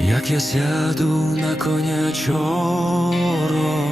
як я сяду на коня чоро,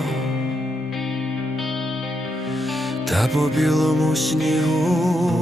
та по білому снігу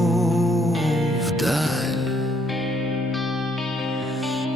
вдаль,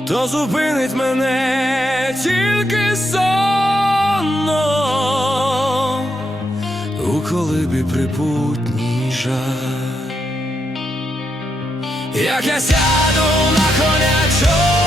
то зупинить мене тільки сонно, у колибі припутній жаль. Як я сяду на коня чорного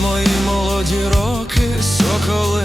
мої молоді роки, соколи.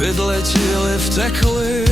Відлетіли, втекли,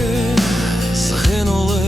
згинули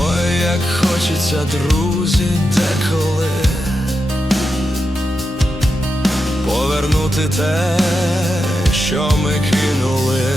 Ой, як хочеться, друзі, деколи. Повернути те, що ми кинули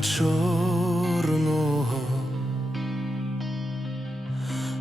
коня чорного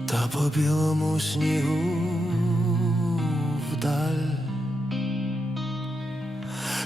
та по білому снігу вдаль.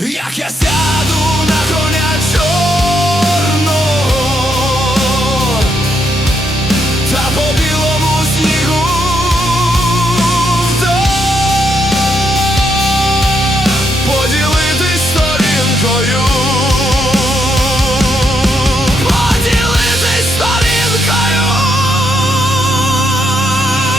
Як я сяду на коня